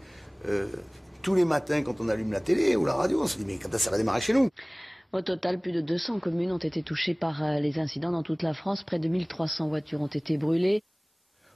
euh, tous les matins, quand on allume la télé ou la radio, on se dit, mais quand ça va démarrer chez nous? Au total, plus de 200 communes ont été touchées par les incidents dans toute la France. Près de 1300 voitures ont été brûlées.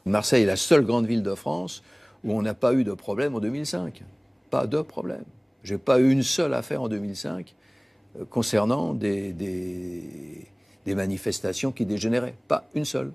Marseille est la seule grande ville de France où on n'a pas eu de problème en 2005. Pas de problème. J'ai pas eu une seule affaire en 2005 euh, concernant des, des, des manifestations qui dégénéraient. Pas une seule.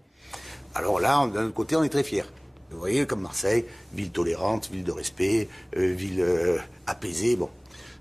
Alors là, d'un autre côté, on est très fiers. Vous voyez, comme Marseille, ville tolérante, ville de respect, euh, ville euh, apaisée. Bon,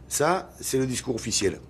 ça, c'est le discours officiel.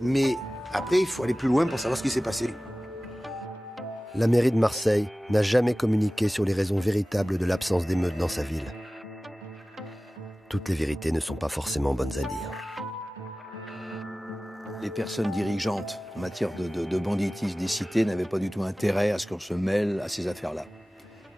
Mais après, il faut aller plus loin pour savoir ce qui s'est passé. La mairie de Marseille n'a jamais communiqué sur les raisons véritables de l'absence d'émeutes dans sa ville. Toutes les vérités ne sont pas forcément bonnes à dire. Les personnes dirigeantes en matière de, banditisme des cités n'avaient pas du tout intérêt à ce qu'on se mêle à ces affaires-là.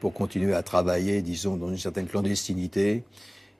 Pour continuer à travailler, disons, dans une certaine clandestinité.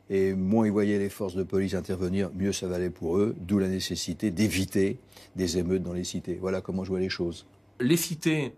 Et moins ils voyaient les forces de police intervenir, mieux ça valait pour eux, d'où la nécessité d'éviter des émeutes dans les cités. Voilà comment jouaient les choses. Les cités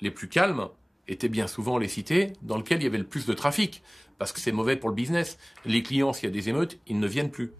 les plus calmes étaient bien souvent les cités dans lesquelles il y avait le plus de trafic, parce que c'est mauvais pour le business. Les clients, s'il y a des émeutes, ils ne viennent plus.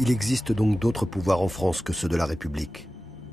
Il existe donc d'autres pouvoirs en France que ceux de la République.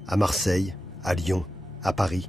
À Marseille, à Lyon, à Paris,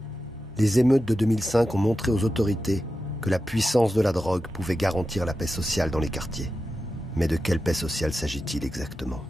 les émeutes de 2005 ont montré aux autorités que la puissance de la drogue pouvait garantir la paix sociale dans les quartiers. Mais de quelle paix sociale s'agit-il exactement?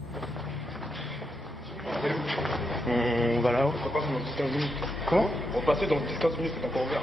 On va là-haut. On repasse dans 10-15 minutes. Comment? On va passer dans 10-15 minutes, c'est encore ouvert.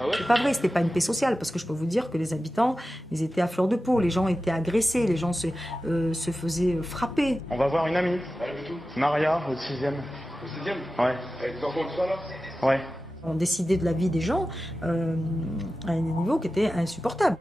Ah ouais C'est pas vrai, c'était pas une paix sociale, parce que je peux vous dire que les habitants, ils étaient à fleur de peau, les gens étaient agressés, les gens se, euh, se faisaient frapper. On va voir une amie. Maria, au 6ème. Au 6ème Ouais. Là Ouais. On décidait de la vie des gens euh, à un niveau qui était insupportable.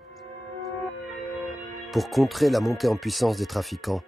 Pour contrer la montée en puissance des trafiquants,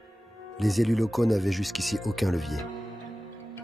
les élus locaux n'avaient jusqu'ici aucun levier.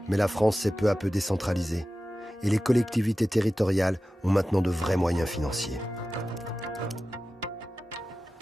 Mais la France s'est peu à peu décentralisée et les collectivités territoriales ont maintenant de vrais moyens financiers.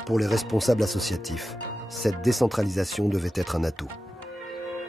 Pour les responsables associatifs, cette décentralisation devait être un atout.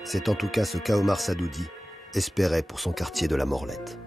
C'est en tout cas ce qu'Aomar Sadoudi espérait pour son quartier de la Morlette.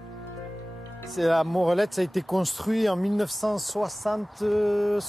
La Morelette, a été construit en 1962,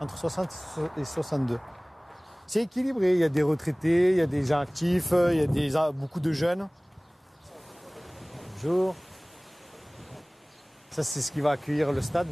entre 60 et 62. C'est équilibré, il y a des retraités, il y a des gens actifs, il y a des, beaucoup de jeunes. Bonjour. Ça, c'est ce qui va accueillir le stade.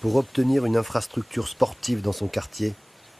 Pour obtenir une infrastructure sportive dans son quartier,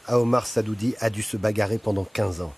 Aomar Sadoudi a dû se bagarrer pendant 15 ans.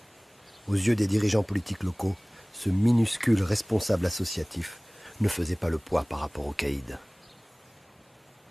Aux yeux des dirigeants politiques locaux, ce minuscule responsable associatif ne faisait pas le poids par rapport au caïd.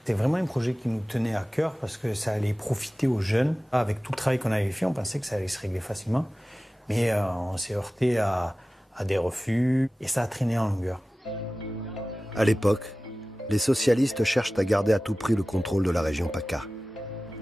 C'était vraiment un projet qui nous tenait à cœur parce que ça allait profiter aux jeunes. Avec tout le travail qu'on avait fait, on pensait que ça allait se régler facilement. Mais euh, on s'est heurté à, à des refus et ça a traîné en longueur. À l'époque, les socialistes cherchent à garder à tout prix le contrôle de la région PACA.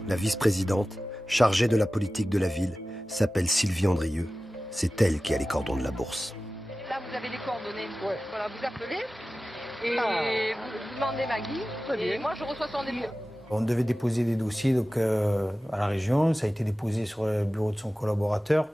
La vice-présidente, chargée de la politique de la ville, s'appelle Sylvie Andrieux. C'est elle qui a les cordons de la bourse. Là, vous avez les coordonnées. Voilà, vous appelez et vous, vous demandez Maggie. Et moi, je reçois son numéro. On devait déposer des dossiers donc, euh, à la région, ça a été déposé sur le bureau de son collaborateur.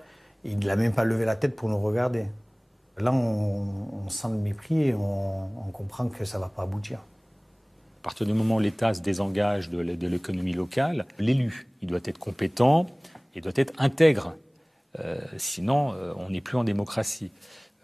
Il n'a même pas levé la tête pour nous regarder. Là, on, sent le mépris et on, comprend que ça ne va pas aboutir. À partir du moment où l'État se désengage de l'économie locale, l'élu, il doit être compétent, il doit être intègre. Euh, sinon, euh, on n'est plus en démocratie.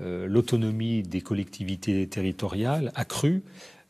Euh, L'autonomie des collectivités territoriales accrue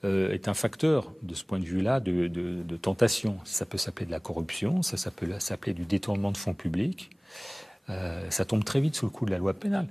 est un facteur, de ce point de vue-là, de, tentation. Ça peut s'appeler de la corruption, ça, ça peut s'appeler du détournement de fonds publics. Ça tombe très vite sous le coup de la loi pénale.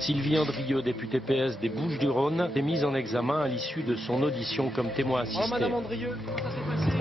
Sylvie Andrieux, députée PS des Bouches-du-Rhône, est mise en examen à l'issue de son audition comme témoin assisté. Oh, Madame Andrieux, comment ça s'est passé?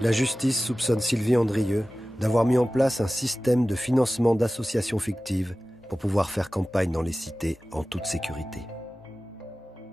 La justice soupçonne Sylvie Andrieux d'avoir mis en place un système de financement d'associations fictives pour pouvoir faire campagne dans les cités en toute sécurité.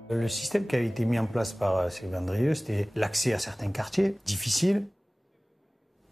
Le système qui avait été mis en place par euh, Sylvain Drieux, c'était l'accès à certains quartiers difficiles.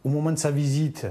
Au moment de sa visite,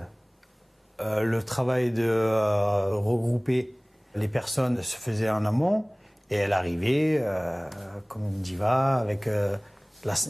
euh, le travail de euh, regrouper les personnes se faisait en amont et elle arrivait euh, comme une diva avec euh,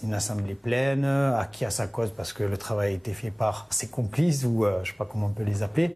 une assemblée pleine, acquis à sa cause parce que le travail a été fait par ses complices ou je ne sais pas comment on peut les appeler.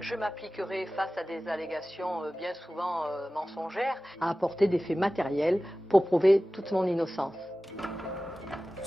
Je m'appliquerai face à des allégations bien souvent mensongères à apporter des faits matériels pour prouver toute mon innocence.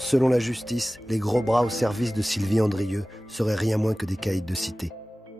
Selon la justice, les gros bras au service de Sylvie Andrieux seraient rien moins que des caïds de cité.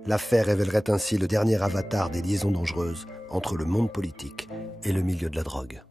L'affaire révélerait ainsi le dernier avatar des liaisons dangereuses entre le monde politique et le milieu de la drogue.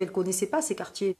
Elle connaissait pas ces quartiers.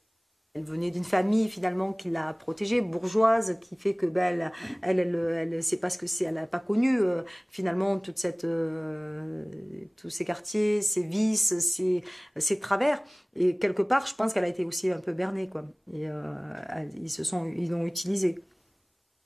Elle venait d'une famille finalement qui l'a protégée, bourgeoise, qui fait que ben, elle, elle, elle, elle sait pas ce que c'est, elle n'a pas connu euh, finalement toute cette, euh, tous ces quartiers, ces vices, ces, ces travers. Et quelque part, je pense qu'elle a été aussi un peu bernée, quoi. Et euh, ils se sont, ils l'ont utilisée.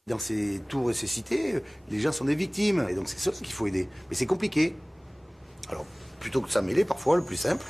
Dans ces tours et ces cités, les gens sont des victimes. Et donc c'est ça qu'il faut aider. Mais c'est compliqué. Alors, plutôt que de s'en mêler, parfois, le plus simple,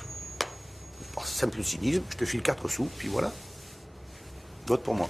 par simple cynisme, je te file 4 sous, puis voilà. Vote pour moi.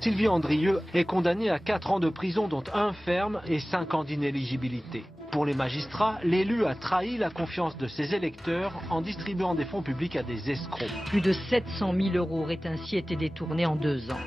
Sylvie Andrieux est condamnée à 4 ans de prison, dont un ferme et 5 ans d'inéligibilité. Pour les magistrats, l'élu a trahi la confiance de ses électeurs en distribuant des fonds publics à des escrocs. Plus de 700 000 euros auraient ainsi été détournés en deux ans.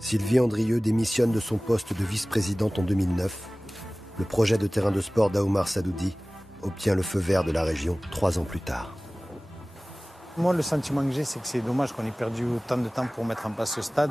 Sylvie Andrieux démissionne de son poste de vice-présidente en 2009. Le projet de terrain de sport d'Aomar Sadoudi obtient le feu vert de la région trois ans plus tard. Moi, le sentiment que j'ai, c'est que c'est dommage qu'on ait perdu autant de temps pour mettre en place ce stade.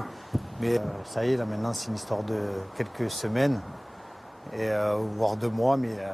Mais euh, ça y est, là maintenant, c'est une histoire de quelques semaines, et, euh, voire deux mois. Mais euh,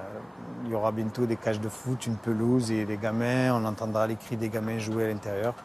il y aura bientôt des cages de foot, une pelouse et les gamins. On entendra les cris des gamins jouer à l'intérieur.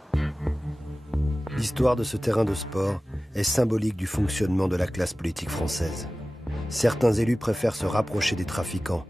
L'histoire de ce terrain de sport est symbolique du fonctionnement de la classe politique française. Certains élus préfèrent se rapprocher des trafiquants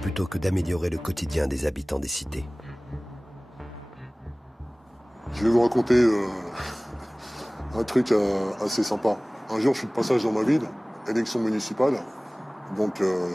plutôt que d'améliorer le quotidien des habitants des cités. Je vais vous raconter euh, un truc euh, assez sympa. Un jour, je suis de passage dans ma ville, élection municipale, donc euh,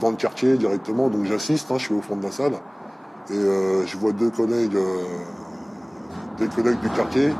dans le quartier directement, donc j'assiste, hein, je suis au fond de la salle, et je vois deux collègues, des collègues du quartier.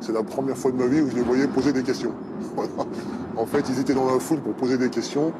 C'est la première fois de ma vie où je les voyais poser des questions. En fait, ils étaient dans la foule pour poser des questions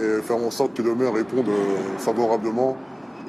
et faire en sorte que le maire réponde favorablement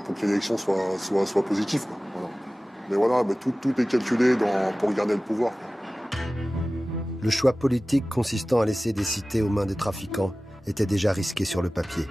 pour que l'élection soit, soit, soit positive. Mais voilà, tout, tout est calculé dans- pour garder le pouvoir. Le choix politique consistant à laisser des cités aux mains des trafiquants était déjà risqué sur le papier.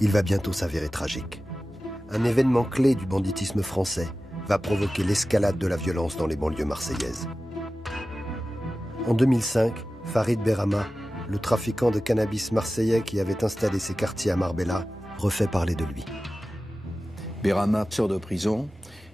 Il va bientôt s'avérer tragique. Un événement clé du banditisme français va provoquer l'escalade de la violence dans les banlieues marseillaises. En 2005, Farid Berama, le trafiquant de cannabis marseillais qui avait installé ses quartiers à Marbella, refait parler de lui. Berama sort de prison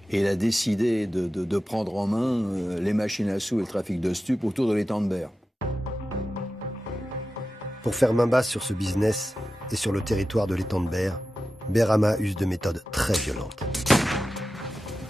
et il a décidé de, prendre en main euh, les machines à sous et le trafic de stupes autour de l'étang de Berre. Pour faire main basse sur ce business et sur le territoire de l'étang de Berre, Berama use de méthodes très violentes.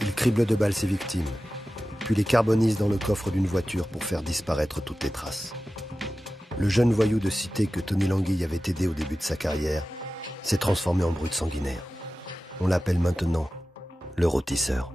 Il crible de balles ses victimes, puis les carbonise dans le coffre d'une voiture pour faire disparaître toutes les traces. Le jeune voyou de cité que Tony Languille avait aidé au début de sa carrière s'est transformé en brute sanguinaire. On l'appelle maintenant le rôtisseur.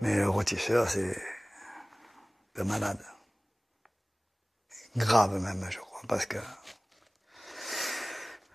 Mais le rôtisseur, c'est un malade. Grave même, je crois, parce que...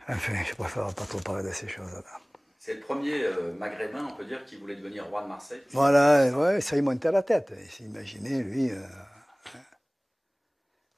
Enfin, je préfère pas trop parler de ces choses-là. C'est le premier euh, maghrébin, on peut dire, qui voulait devenir roi de Marseille. Voilà, ouais, ça lui montait à la tête. Il s'imaginait, lui, euh,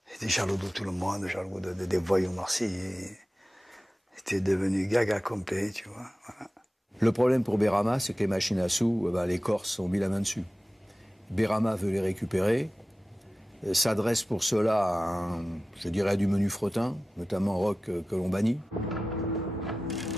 il était jaloux de tout le monde, jaloux de, de- des voyous marseillais. Il était devenu gaga complet, tu vois. voilà. Le problème pour Berama, c'est que les machines à sous, eh ben, les Corses ont mis la main dessus. Berama veut les récupérer, euh, s'adresse pour cela à, un, je dirais, du menu fretin, notamment Roch euh, Colombani.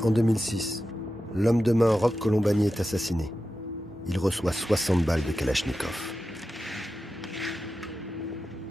En 2006, l'homme de main Roch Colombani est assassiné. Il reçoit 60 balles de Kalachnikov.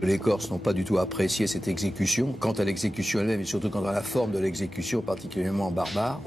Les Corses n'ont pas du tout apprécié cette exécution, quant à l'exécution elle-même et surtout quant à la forme de l'exécution, particulièrement barbare.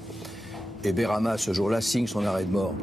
Et Berama, ce jour-là, signe son arrêt de mort.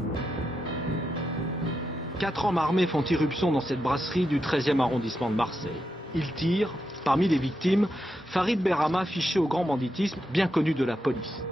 Quatre hommes armés font irruption dans cette brasserie du 13e arrondissement de Marseille. Ils tirent. Parmi les victimes, Farid Berama, fiché au grand banditisme, bien connu de la police.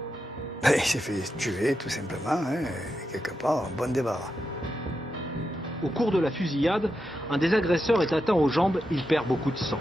Ben, il s'est fait tuer, tout simplement, hein, quelque part, un bon débarras. Au cours de la fusillade, un des agresseurs est atteint aux jambes, il perd beaucoup de sang.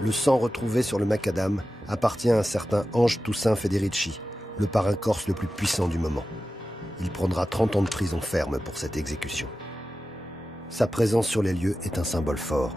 Le sang retrouvé sur le macadam appartient à un certain Ange Toussaint Federici, le parrain corse le plus puissant du moment. Il prendra 30 ans de prison ferme pour cette exécution. Sa présence sur les lieux est un symbole fort.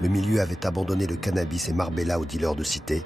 Le milieu avait abandonné le cannabis et Marbella aux dealers de cité,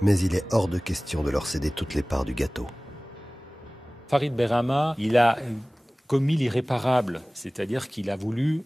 mais il est hors de question de leur céder toutes les parts du gâteau. Farid Berama, il a commis l'irréparable, c'est-à-dire qu'il a voulu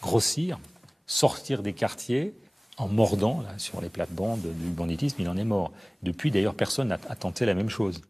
grossir, sortir des quartiers en mordant là, sur les plates-bandes du banditisme, il en est mort. Depuis, d'ailleurs, personne n'a tenté la même chose.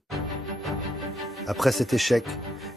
Après cet échec,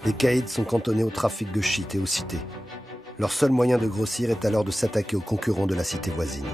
les caïds sont cantonnés au trafic de shit et aux cités. Leur seul moyen de grossir est alors de s'attaquer aux concurrents de la cité voisine.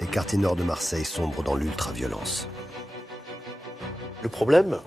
Les quartiers nord de Marseille sombrent dans l'ultra-violence. Le problème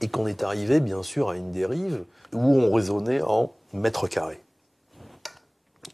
est qu'on est arrivé, bien sûr, à une dérive où on raisonnait en mètres carrés.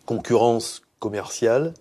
Concurrence commerciale,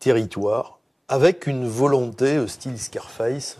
territoire, avec une volonté euh, style Scarface,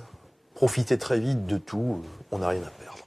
profiter très vite de tout, euh, on n'a rien à perdre.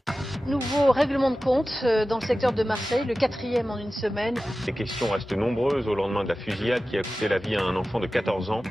Nouveau règlement de compte euh, dans le secteur de Marseille, le quatrième en une semaine. Les questions restent nombreuses au lendemain de la fusillade qui a coûté la vie à un enfant de 14 ans.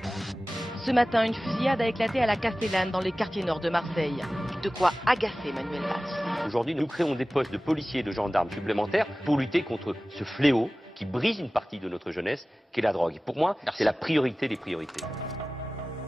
Ce matin, une fusillade a éclaté à la Castellane, dans les quartiers nord de Marseille. De quoi agacer Manuel Valls. Aujourd'hui, nous créons des postes de policiers et de gendarmes supplémentaires pour lutter contre ce fléau qui brise une partie de notre jeunesse, qui est la drogue. Pour moi, c'est la priorité des priorités.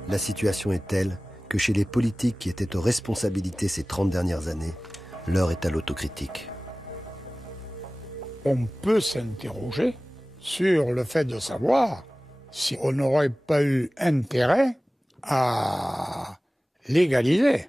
La situation est telle que chez les politiques qui étaient aux responsabilités ces 30 dernières années, l'heure est à l'autocritique. on peut s'interroger sur le fait de savoir si on n'aurait pas eu intérêt à légaliser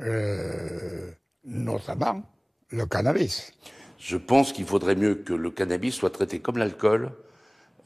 euh, notamment le cannabis. Je pense qu'il faudrait mieux que le cannabis soit traité comme l'alcool,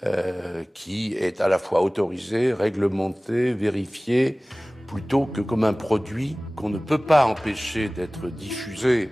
euh, qui est à la fois autorisé, réglementé, vérifié, plutôt que comme un produit qu'on ne peut pas empêcher d'être diffusé.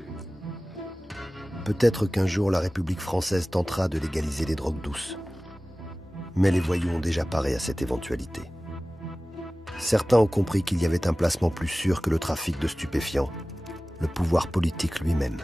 Peut-être qu'un jour la République française tentera de légaliser les drogues douces. Mais les voyous ont déjà paré à cette éventualité. Certains ont compris qu'il y avait un placement plus sûr que le trafic de stupéfiants, le pouvoir politique lui-même.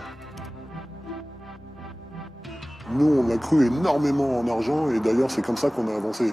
Nous, on a cru énormément en argent et d'ailleurs, c'est comme ça qu'on a avancé.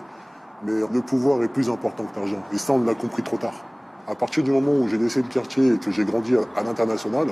Mais le pouvoir est plus important que l'argent. Et ça, on l'a compris trop tard. À partir du moment où j'ai laissé le quartier et que j'ai grandi à, l'international,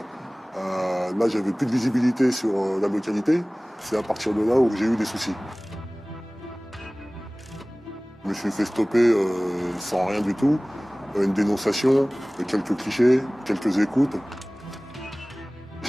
euh, là, j'avais plus de visibilité sur euh, la localité. C'est à partir de là où j'ai eu des soucis. Je me suis fait stopper euh, sans rien du tout. Une dénonciation, quelques clichés, quelques écoutes.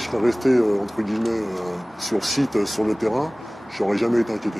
Je serais resté, euh, entre guillemets, euh, sur site, euh, sur le terrain, j'aurais jamais été inquiété.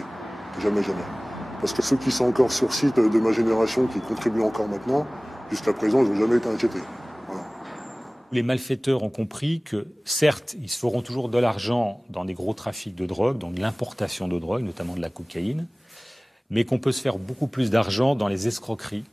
Jamais, jamais. Parce que ceux qui sont encore sur site de ma génération, qui contribuent encore maintenant, jusqu'à présent, ils n'ont jamais été inquiétés. Les malfaiteurs ont compris que, certes, ils se feront toujours de l'argent dans des gros trafics de drogue, donc l'importation de drogue, notamment de la cocaïne, mais qu'on peut se faire beaucoup plus d'argent dans les escroqueries,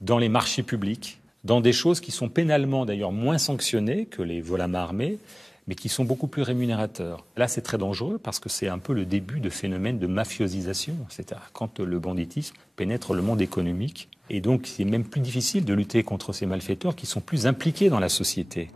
dans les marchés publics, dans des choses qui sont pénalement d'ailleurs moins sanctionnées que les vols à main armée, mais qui sont beaucoup plus rémunérateurs. Là, c'est très dangereux parce que c'est un peu le début de phénomènes de mafiosisation, c'est-à-dire quand le banditisme pénètre le monde économique. Et donc, c'est même plus difficile de lutter contre ces malfaiteurs qui sont plus impliqués dans la société.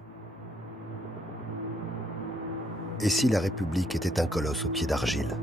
Et si la République était un colosse au pied d'argile?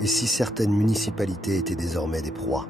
Et si certaines municipalités étaient désormais des proies?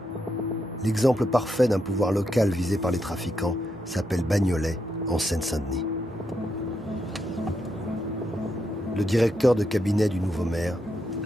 L'exemple parfait d'un pouvoir local visé par les trafiquants s'appelle Bagnolet, en Seine-Saint-Denis. Le directeur de cabinet du nouveau maire,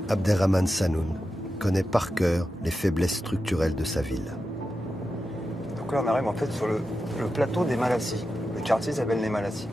Abderrahman Sanoun, connaît par cœur les faiblesses structurelles de sa ville. Donc là, on arrive en fait sur le, plateau des Malassis. Le quartier s'appelle les Malassis.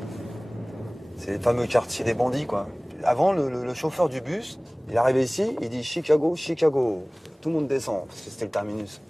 C'est le fameux quartier des bandits, quoi. Avant, le, chauffeur du bus, il arrivait ici, il dit Chicago, Chicago. Tout le monde descend, parce que c'était le terminus.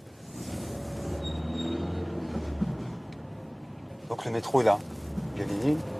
Donc le métro est là.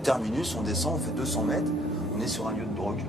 Terminus, on descend, on fait 200 mètres, on est sur un lieu de drogue.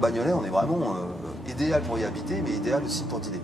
Bagnolet, on est vraiment euh, idéal pour y habiter, mais idéal aussi pour dîner.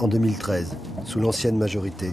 En 2013, sous l'ancienne majorité,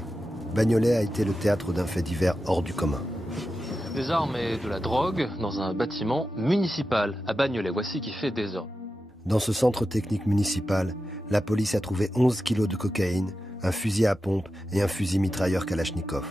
Bagnolet a été le théâtre d'un fait divers hors du commun. Des armes et de la drogue dans un bâtiment municipal à Bagnolet. Voici qui fait désordre. Dans ce centre technique municipal, la police a trouvé 11 kilos de cocaïne, un fusil à pompe et un fusil mitrailleur Kalachnikov.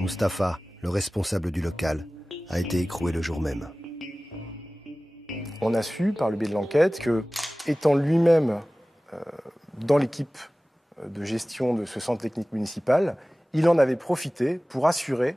Mustapha, le responsable du local, a été écroué le jour même. On a su, par le biais de l'enquête, que, étant lui-même euh, dans l'équipe de gestion de ce centre technique municipal, il en avait profité pour assurer,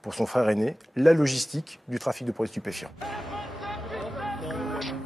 pour son frère aîné, la logistique du trafic de produits stupéfiants.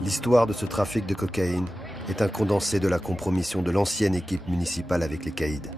L'histoire de ce trafic de cocaïne est un condensé de la compromission de l'ancienne équipe municipale avec les caïds.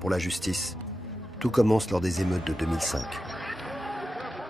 Pour la justice, tout commence lors des émeutes de 2005.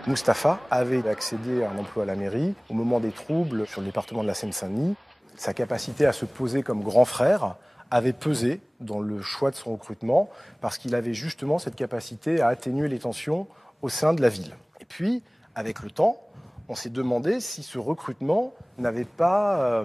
Mustapha avait accédé à un emploi à la mairie au moment des troubles sur le département de la Seine-Saint-Denis. Sa capacité à se poser comme grand frère avait pesé dans le choix de son recrutement parce qu'il avait justement cette capacité à atténuer les tensions au sein de la ville. Et puis, avec le temps, on s'est demandé si ce recrutement n'avait pas euh,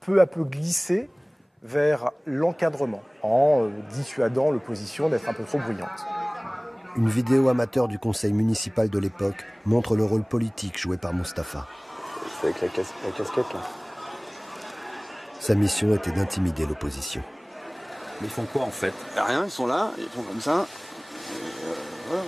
peu à peu glissé vers l'encadrement, en euh, dissuadant l'opposition d'être un peu trop bruyante. Une vidéo amateur du conseil municipal de l'époque montre le rôle politique joué par Mustapha. C'est avec la, casquette là. Sa mission était d'intimider l'opposition. Mais ils font quoi en fait? Rien, ils sont là, ils font comme ça. Euh,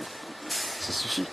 ça suffit.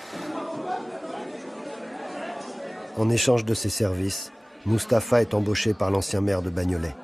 En échange de ses services, Mustapha est embauché par l'ancien maire de Bagnolet.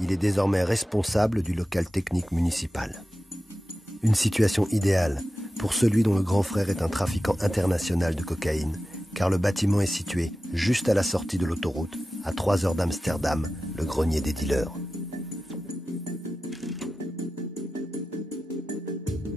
Il est désormais responsable du local technique municipal. Une situation idéale pour celui dont le grand frère est un trafiquant international de cocaïne, car le bâtiment est situé juste à la sortie de l'autoroute, à 3 heures d'Amsterdam, le grenier des dealers.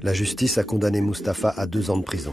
La justice a condamné Mustapha à deux ans de prison.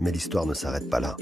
Mais l'histoire ne s'arrête pas là.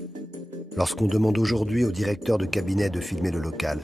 Lorsqu'on demande aujourd'hui au directeur de cabinet de filmer le local,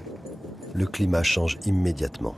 le climat change immédiatement.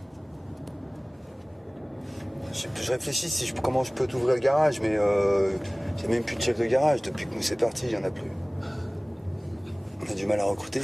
Je, réfléchis si je, comment je peux t'ouvrir le garage, mais euh, j'ai même plus de chef de garage. Depuis que nous c'est parti, il n'y en a plus. On a du mal à recruter.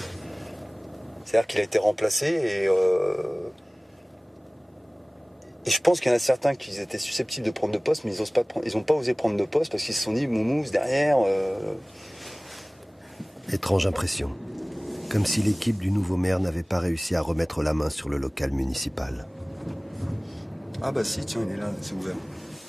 C'est-à-dire qu'il a été remplacé et. Euh, et je pense qu'il y en a certains qui étaient susceptibles de prendre de poste, mais ils n'ont pas, osé prendre de poste parce qu'ils se sont dit Moumous derrière. Euh. Étrange impression. Comme si l'équipe du nouveau maire n'avait pas réussi à remettre la main sur le local municipal. Ah bah si, tiens, il est là, c'est ouvert.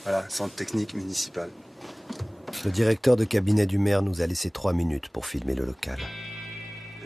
Voilà, centre technique municipal. Le directeur de cabinet du maire nous a laissé trois minutes pour filmer le local.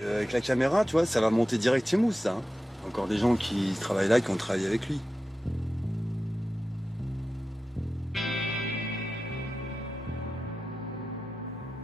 Euh, avec la caméra, tu vois, ça va monter direct chez Mousse, ça. Hein. Encore des gens qui travaillent là et qui ont travaillé avec lui.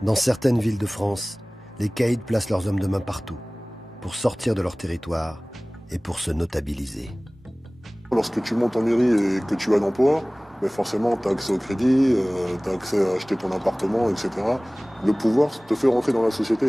Dans certaines villes de France, les caïds placent leurs hommes de main partout, pour sortir de leur territoire et pour se notabiliser. Lorsque tu montes en mairie et que tu as d'emploi, mais ben forcément, tu as accès au crédit, euh, tu as accès à acheter ton appartement, etc. Le pouvoir te fait rentrer dans la société.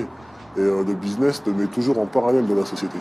Et euh, le business te met toujours en parallèle de la société.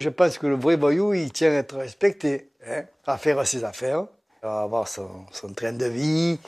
Je pense que le vrai voyou, il tient à être respecté, hein, à faire ses affaires, à avoir son, train de vie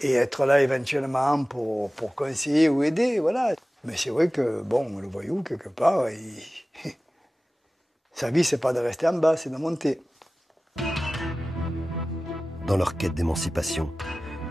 et être là éventuellement pour, pour conseiller ou aider, voilà. Mais c'est vrai que, bon, le voyou, quelque part, sa vie, c'est pas de rester en bas, c'est de monter. Dans leur quête d'émancipation,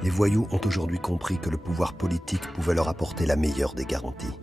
les voyous ont aujourd'hui compris que le pouvoir politique pouvait leur apporter la meilleure des garanties,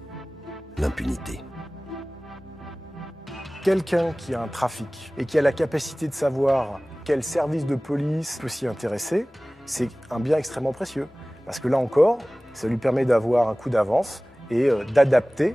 l'impunité. Quelqu'un qui a un trafic et qui a la capacité de savoir quel service de police peut s'y intéresser, c'est un bien extrêmement précieux. Parce que là encore, ça lui permet d'avoir un coup d'avance et euh, d'adapter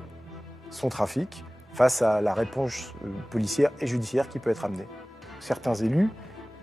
son trafic face à la réponse euh, policière et judiciaire qui peut être amenée. Certains élus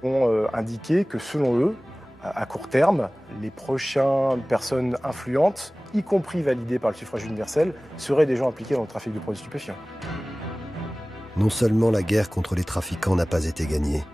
ont euh, indiqué que selon eux, à court terme, les prochaines personnes influentes, y compris validées par le suffrage universel, seraient des gens impliqués dans le trafic de produits stupéfiants. Non seulement la guerre contre les trafiquants n'a pas été gagnée,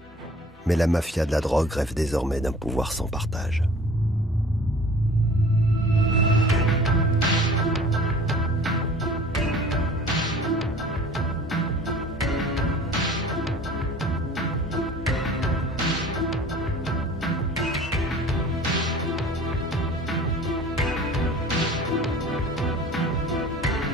mais la mafia de la drogue rêve désormais d'un pouvoir sans partage.